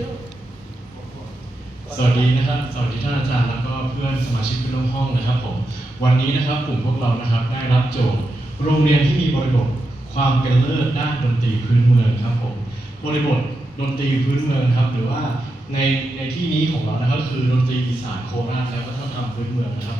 ลูก สวัสดีนะครับ สวัสดีท่านอาจารย์แล้วก็เพื่อนสมาชิกเพื่อนร่วมห้องนะครับผม วันนี้นะครับกลุ่มพวกเรานะครับได้รับโจทย์ โรงเรียนที่มีบริบทความเป็นเลิศด้านดนตรีพื้นเมืองครับผม บริบทดนตรีพื้นเมืองครับ หรือว่าในในที่นี้ของเรานะครับคือดนตรีอีสานโคราชและวัฒนธรรมพื้นเมืองนะครับ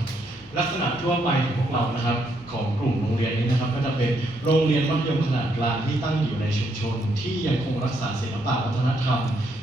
ลักษณะทั่วไปของพวกเรานะครับ ของกลุ่มโรงเรียนนี้นะครับ ก็จะเป็นโรงเรียนมัธยมขนาดกลางที่ตั้งอยู่ในชุมชน ที่ยังคงรักษาศิลปะวัฒนธรรม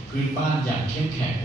พื้นบ้านอย่างเข้มแข็ง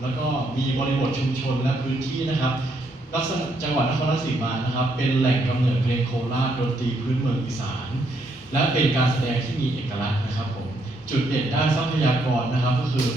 แล้วก็มีบริบทชุมชนและพื้นที่นะครับลักษณะจังหวัดนครราชสีมานะครับ เป็นแหล่งกำเนิดเพลงโคราชดนตรีพื้นเมืองอีสาน และเป็นการแสดงที่มีเอกลักษณ์นะครับผมจุดเด่นด้านทรัพยากรนะครับก็คือ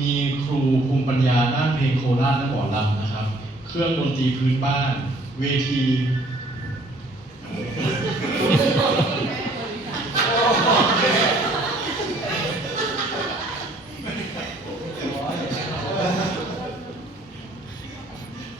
มีครูภูมิปัญญาด้านเพลงโคราชและหมอลำนะครับ เครื่องดนตรีพื้นบ้าน เวที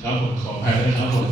ครับผมขออ ภัยด้วยครับผม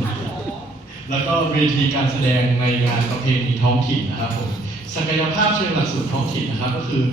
แล้วก็เวทีการแสดงในงานประเพณีท้องถิ่นนะครับผมศักยภาพเชิงหลักสูตรท้องถิ่นนะครับก็คือ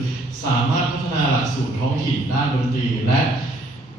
สามารถพัฒนาหลักสูตรท้องถิ่นด้านดนตรี และ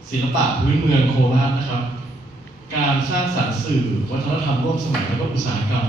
ศิลปะพื้นเมืองโคราชนะครับ การสร้างสรรค์สื่อวัฒนธรรมร่วมสมัยและก็อุตสาหกรรม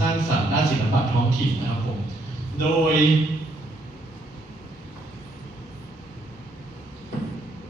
สร้างสรรค์ด้านศิลปะท้องถิ่นนะครับผมโดย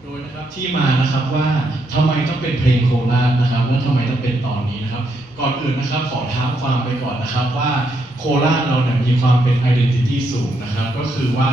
โดยนะครับ ที่มานะครับว่าทำไมต้องเป็นเพลงโคราชนะครับ และทำไมต้องเป็นตอนนี้นะครับ ก่อนอื่นนะครับขอท้าความไปก่อนนะครับว่าโคราชเราเนี่ยมีความเป็น identity สูงนะครับ ก็คือว่า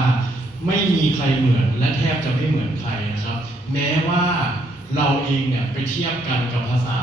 ไม่มีใครเหมือนและแทบจะไม่เหมือนใครนะครับ แม้ว่าเราเองเนี่ยไปเทียบกันกับภาษา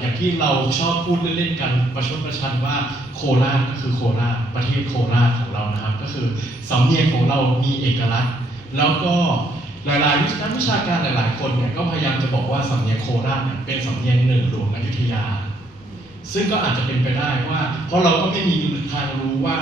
อย่างที่เราชอบพูดเล่นๆกันประชดประชันว่าโคราชก็คือโคราชประเทศโคราชของเรานะครับ ก็คือสำเนียงของเรามีเอกลักษณ์ แล้วก็ หลายๆวิชานักวิชาการหลายๆ คนเนี่ยก็พยายามจะบอกว่าสำเนียงโคราชเนี่ยเป็นสำเนียงหนึ่งหลวงอยุธยา ซึ่งก็อาจจะเป็นไปได้ว่า เพราะเราก็ไม่มีทางรู้ว่า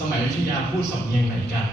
สมัยอยุธยาพูดสำเนียงไหนกัน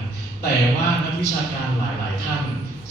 แต่ว่านักวิชาการหลายๆ ท่าน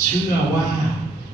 เชื่อว่า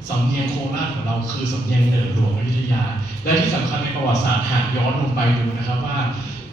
สำเนียงโคราชของเราคือสำเนียงเหนือหลวงอยุธยา และที่สำคัญในประวัติศาสตร์หากย้อนลงไปดูนะครับว่า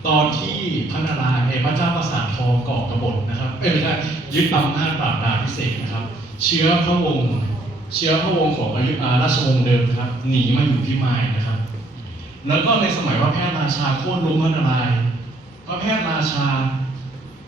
ตอนที่พระนารายณ์พระเจ้าประสาททองก่อกบฏนะครับเอ้ยไม่ใช่ยึดอำนาจปราบดาพิเศษนะครับ เชื้อพระวงศ์เชื้อพระวงศ์ของอายุอาราชวงศ์เดิมครับ หนีมาอยู่ที่มายนะครับ แล้วก็ในสมัยพระแพทย์ราชาโค่นล้มพระนารายพระแพทย์ราชา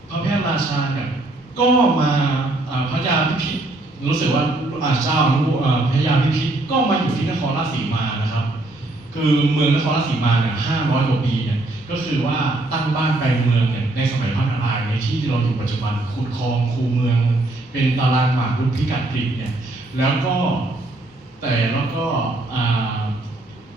พระแพทย์ราชาเนี่ยก็มาพระยาพิพิธรู้สึกว่าอาเจ้ารู้อ่าพระยาพิพิธก็มาอยู่ที่นครราชสีมานะครับ คือเมืองนครราชสีมาเนี่ยห้าร้อยกว่าปีเนี่ยก็คือว่าตั้งบ้านแปลงเมืองเนี่ยใน ที่เราอยู่ปัจจุบันขุดคลองคูเมือง เป็นตารางหมากรุกพิกัดกรีกเนี่ยแล้วก็แต่แล้วก็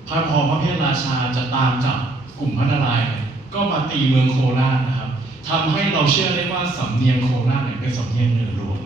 พระพอพระเพทราชาจะตามจับกลุ่มพระนารายณ์ก็มาตีเมืองโคราชนะครับทำให้เราเชื่อได้ว่าสำเนียงโคราชเนี่ยเป็นสำเนียงเหนือหลวง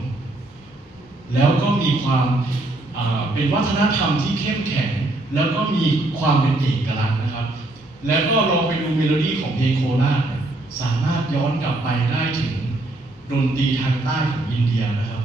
แล้วก็มีความเป็นวัฒนธรรมที่เข้มแข็ง แล้วก็มีความเป็นเอกลักษณ์นะครับ แล้วก็ลองไปดูเมโลดี้ของเพลงโคราชเนี่ย สามารถย้อนกลับไปได้ถึงดนตรีทางใต้ของอินเดียนะครับ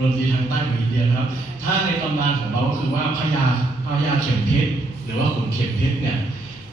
ดนตรีทางใต้ของอินเดียนะครับ ถ้าในตำนานของเราก็คือว่าพญาพญาเข็มเพชรหรือว่าขุนเข็มเพชรเนี่ย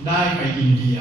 ได้ไปอินเดีย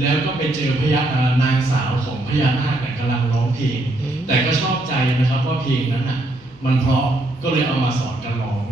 แล้วก็ไปเจอพญาเอ่อนางสาวของพญานาคเนี่ยกำลังร้องเพลง แต่ก็ชอบใจนะครับว่าเพลงนั้นอะมันเพราะก็เลยเอามาสอนกันร้อง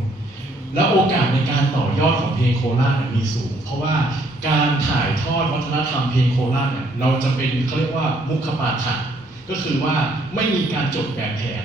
แล้วโอกาสในการต่อยอดของเพลงโคราชเนี่ยมีสูง เพราะว่าการถ่ายทอดวัฒนธรรมเพลงโคราชเนี่ยเราจะเป็นเขาเรียกว่ามุขปาฐะก็คือว่าไม่มีการจดแบบแผน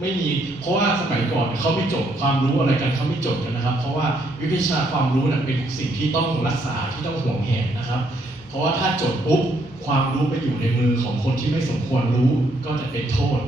ไม่มีเพราะว่าสมัยก่อนเขาไม่จดความรู้อะไรกันเขาไม่จดกันนะครับ เพราะว่าวิชาความรู้เนี่ยเป็นสิ่งที่ต้องรักษาที่ต้องห่วงแหนนะครับ เพราะว่าถ้าจดปุ๊บความรู้ไปอยู่ในมือของคนที่ไม่สมควรรู้ก็จะเป็นโทษ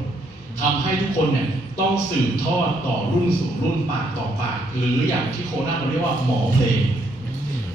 ทำให้ทุกคนเนี่ย ต้องสืบทอดต่อรุ่นสู่รุ่นปากต่อปาก หรืออย่างที่โคราเราเรียกว่าหมอเพลง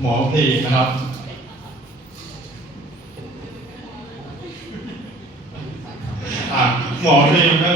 หมอเพลงนะครับ หมอเพลงนะ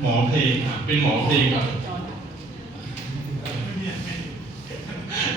หมอเพลงอะเป็นหมอเพลงครับ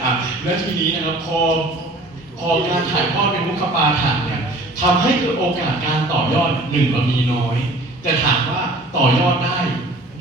อะและทีนี้นะครับพอพอการถ่ายทอดเป็นมุขปาฐานเนี่ยทำให้เกิดโอกาสการต่อยอดหนึ่งเรามีน้อย แต่ถามว่าต่อยอดได้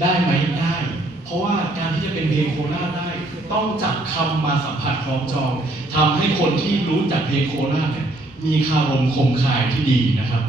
ได้ไหมได้ เพราะว่าการที่จะเป็นเพลงโคราชได้ ต้องจับคำมาสัมผัสคล้องจองทำให้คนที่รู้จักเพลงโคราชเนี่ยมีคารมคมคายที่ดีนะครับ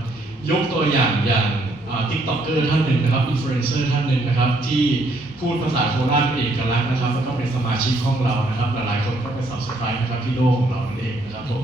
ยกตัวอย่างอย่างทิกต็อกเกอร์ท่านหนึ่งนะครับอินฟลูเอนเซอร์ท่านหนึ่งนะครับ ที่พูดภาษาโคราชเป็นเอกลักษณ์นะครับแล้วก็เป็นสมาชิกห้องเรานะครับ หลายๆคนก็ไป subscribe นะครับที่โลกของเรานั่นเองนะครับผม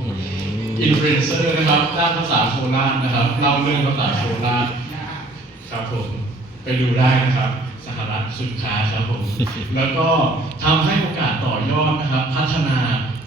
อินฟลูเอนเซอร์นะครับด้านภาษาโคราชนะครับเล่าเรื่องภาษาโคราช ครับผมไปดูได้นะครับสหรัฐสุดค้าครับผม แล้วก็ทำให้โอกาสต่อยอดนะครับ พัฒนา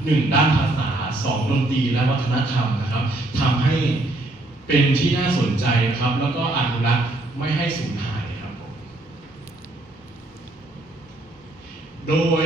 หนึ่งด้านภาษาสองดนตรีและวัฒนธรรมนะครับทำให้เป็นที่น่าสนใจนะครับ แล้วก็อนุรักษ์ไม่ให้สูญหายครับผมโดย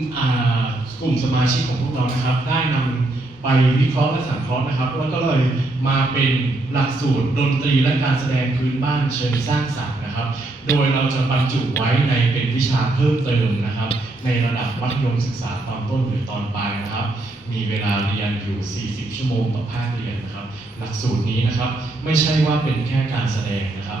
อ่ากลุ่มสมาชิกของพวกเรานะครับ ได้นำ ไปวิเคราะห์และสังเคราะห์นะครับ แล้วก็เลยมาเป็นหลักสูตรดนตรีและการแสดงพื้นบ้านเชิงสร้างสรรค์นะครับ โดยเราจะบรรจุไว้ในเป็นวิชาเพิ่มเติมนะครับ ในระดับมัธยมศึกษาตอนต้นหรือตอนปลายนะครับ มีเวลาเรียนอยู่ 40 ชั่วโมงต่อภาคเรียนนะครับ หลักสูตรนี้นะครับ ไม่ใช่ว่าเป็นแค่การแสดงนะครับ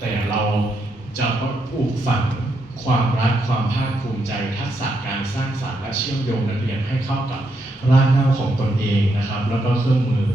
แต่เราจะปลูกฝังความรักความภาคภูมิใจทักษะการสร้างสรรค์และเชื่อมโยงนักเรียนให้เข้ากับ รากเหง้าของตนเองนะครับ แล้วก็เครื่องมือ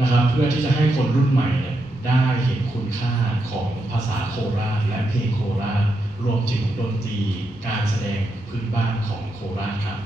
นะครับ เพื่อที่จะให้คนรุ่นใหม่เนี่ยได้เห็นคุณค่าของภาษาโคราชและเพลงโคราชรวมถึงดนตรีการแสดงพื้นบ้านของโคราชครับ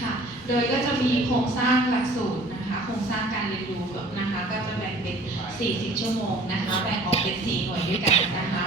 ค่ะโดยก็จะมีโครงสร้างหลักสูตรนะ คะโครงสร้างการเรียนรู้นะคะ ก็จะแบ่งเป็น 40 ชั่วโมงนะคะ แบ่งออกเป็น 4 หน่วยด้วยกันนะคะ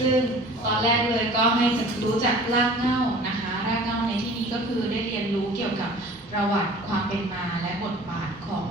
ซึ่งตอนแรกเลยก็ให้รู้จักรากเหง้านะคะ รากเหง้าในที่นี้ก็คือได้เรียนรู้เกี่ยวกับประวัติความเป็นมาและบทบาทของ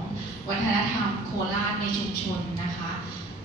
วัฒนธรรมโคราชในชุมชนนะคะ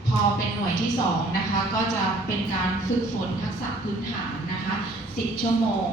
พอเป็นหน่วยที่สองนะคะก็จะเป็นการฝึกฝนทักษะพื้นฐานนะคะ 10 ชั่วโมง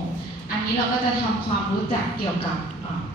อันนี้เราก็จะทำความรู้จักเกี่ยวกับ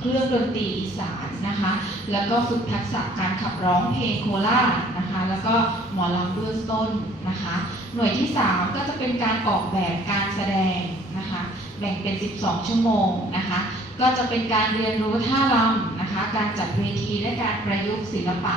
เครื่องดนตรีอีสานนะคะ แล้วก็ฝึกทักษะการขับร้องเพลงโคราชนะคะ แล้วก็หมอลำเบื้องต้นนะคะ หน่วยที่ 3 ก็จะเป็นการออกแบบการแสดงนะคะ แบ่งเป็น 12 ชั่วโมงนะคะ ก็จะเป็นการเรียนรู้ท่ารำนะคะ การจัดเวทีและการประยุกต์ศิลปะ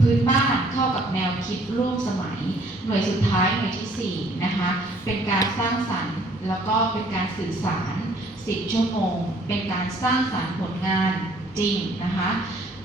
พื้นบ้านเข้ากับแนวคิดร่วมสมัย หน่วยสุดท้ายหน่วยที่4นะคะ เป็นการสร้างสรรค์ แล้วก็เป็นการสื่อสาร 10 ชั่วโมง เป็นการสร้างสรรค์ผลงานจริงนะคะ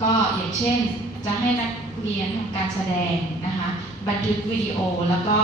ก็อย่างเช่นจะให้นักเรียนทำการแสดงนะคะ บันทึกวิดีโอแล้วก็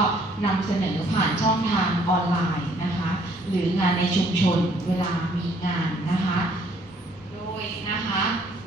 นำเสนอผ่านช่องทางออนไลน์นะคะ หรืองานในชุมชนเวลามีงานนะคะ โดยนะคะ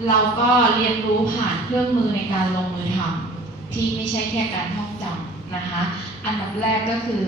เราก็เรียนรู้ผ่านเครื่องมือในการลงมือทำที่ไม่ใช่แค่การท่องจำนะคะ อันดับแรกก็คือ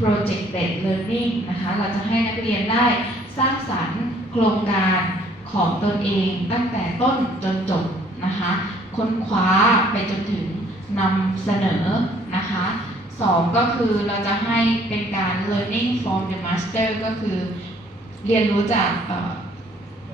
project based learning นะคะ เราจะให้นักเรียนได้ สร้างสรรค์โครงการของตนเองตั้งแต่ต้นจนจบนะคะ ค้นคว้าไปจนถึงนำเสนอนะคะสองก็คือเราจะให้เป็นการ learning from the master ก็คือ เรียนรู้จาก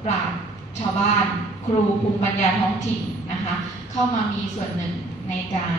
ปราชญ์ชาวบ้าน ครูภูมิปัญญาท้องถิ่นนะคะ เข้ามามีส่วนหนึ่งในการ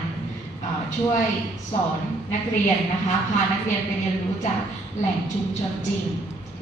ช่วยสอนนักเรียนนะคะ พานักเรียนไปเรียนรู้จากแหล่งชุมชนจริง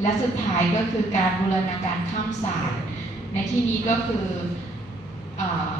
และสุดท้ายก็คือการบูรณาการข้ามศาสตร์ในที่นี้ก็คือเอ่อ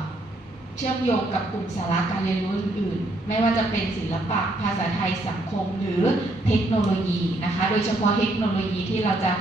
เชื่อมโยงกับกลุ่มสาระการเรียนรู้อื่นๆ ไม่ว่าจะเป็นศิลปะภาษาไทยสังคมหรือเทคโนโลยีนะคะ โดยเฉพาะเทคโนโลยีที่เราจะ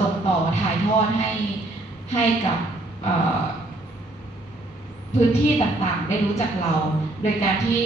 ส่งต่อถ่ายทอดให้ให้กับพื้นที่ต่างๆ ได้รู้จักเรา โดยการที่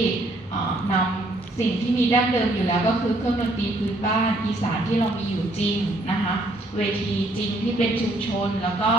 นำ สิ่งที่มีดั้งเดิมอยู่แล้วก็คือเครื่องดนตรีพื้นบ้านอีสานที่เรามีอยู่จริงนะคะเวทีจริงที่เป็นชุมชนแล้วก็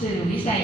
สื่อวิสัย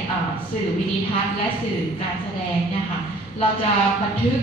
สื่อวิดีทัศน์และสื่อการแสดงเนี่ยค่ะเราจะบันทึก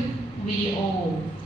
วิดีโอ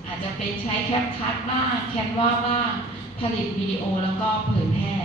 อาจจะเป็นใช้แคปคัดบ้างแคนวาบ้างผลิตวิดีโอแล้วก็เผยแพร่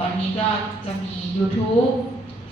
ตอนนี้ก็จะมี YouTube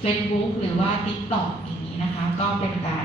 Facebook หรือว่า TikTok อย่างนี้นะคะ ก็เป็นการ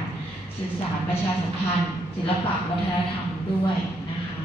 สื่อสารประชาสัมพันธ์ ศิลปะวัฒนธรรมด้วยนะคะ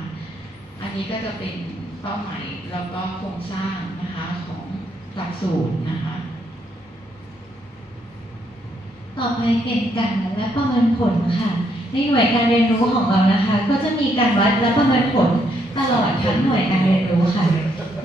อันนี้ก็จะเป็นเป้าหมายแล้วก็โครงสร้างนะคะของหลักสูตรนะคะ ต่อไปเก่งกันและประเมินผลค่ะ ในหน่วยการเรียนรู้ของเรานะคะ ก็จะมีการวัดและประเมินผลตลอดทั้งหน่วยการเรียนรู้ค่ะ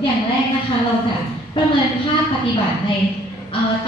อย่างแรกนะคะเราจะประเมินภาคปฏิบัติใน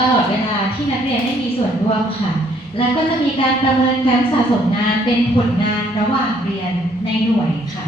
ตลอดเวลาที่นักเรียนได้มีส่วนร่วมค่ะ แล้วก็จะมีการประเมินการสะสมงานเป็นผลงานระหว่างเรียนในหน่วยค่ะ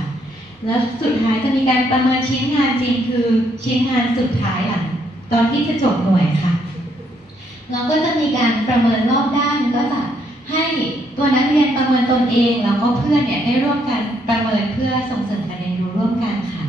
แล้วสุดท้ายจะมีการประเมินชิ้นงานจริงคือชิ้นงานสุดท้ายหลังตอนที่จะจบหน่วยค่ะ เราก็จะมีการประเมินรอบด้านก็จะให้ตัวนักเรียนประเมินตนเองแล้วก็เพื่อนเนี่ยได้ร่วมกันประเมินเพื่อส่งเสริมการเรียนรู้ร่วมกันค่ะ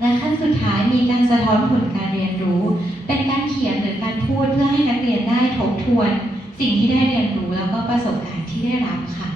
และขั้นสุดท้ายมีการสะท้อนผลการเรียนรู้ เป็นการเขียนหรือการพูดเพื่อให้นักเรียนได้ทบทวน สิ่งที่ได้เรียนรู้แล้วก็ประสบการณ์ที่ได้รับค่ะ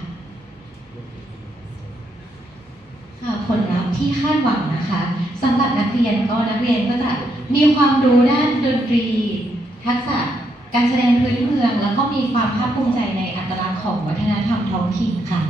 ค่ะผลลัพธ์ที่คาดหวังนะคะสำหรับนักเรียนก็นักเรียนก็จะมีความรู้ด้านดนตรี ทักษะการแสดงพื้นเมือง แล้วก็มีความภาคภูมิใจในอัตลักษณ์ของวัฒนธรรมท้องถิ่นค่ะ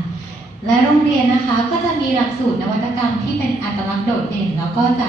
และโรงเรียนนะคะก็จะมีหลักสูตรนวัตกรรมที่เป็นอัตลักษณ์โดดเด่น แล้วก็จะ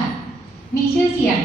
มีชื่อเสียง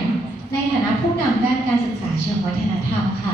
ในฐานะผู้นำด้านการศึกษาเชิงวัฒนธรรมค่ะ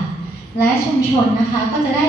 และชุมชนนะคะก็จะได้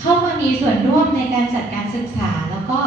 เข้ามามีส่วนร่วมในการจัดการศึกษา แล้วก็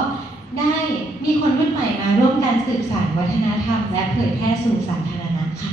ได้มีคนรุ่นใหม่มาร่วมกันสืบสานวัฒนธรรม และเผยแพร่สู่สาธารณะค่ะ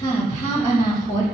ค่ะภาพอนาคต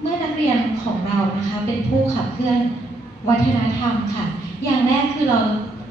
เมื่อนักเรียนของเรานะคะเป็นผู้ขับเคลื่อนวัฒนธรรมค่ะ อย่างแรกคือเรา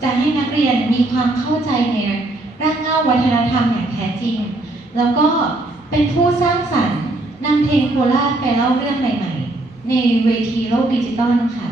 จะให้นักเรียนมีความเข้าใจในรากเหง้าวัฒนธรรมอย่างแท้จริง แล้วก็เป็นผู้สร้างสรรค์ นำเพลงโคราชไปเล่าเรื่องใหม่ ๆ ในเวทีโลกดิจิตอลค่ะ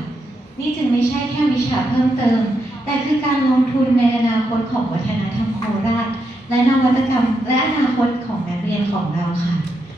นี่จึงไม่ใช่แค่วิชาเพิ่มเติม แต่คือการลงทุนในอนาคตของวัฒนธรรมโคราช และนวัตกรรมและอนาคตของนักเรียนของเราค่ะ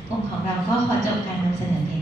กลุ่มของเราก็ขอจบการนำเสนอเพียง